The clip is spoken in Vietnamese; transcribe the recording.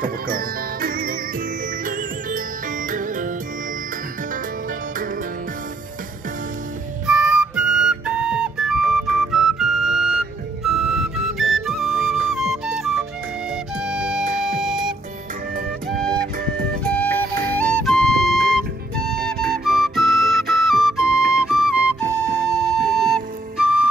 都不够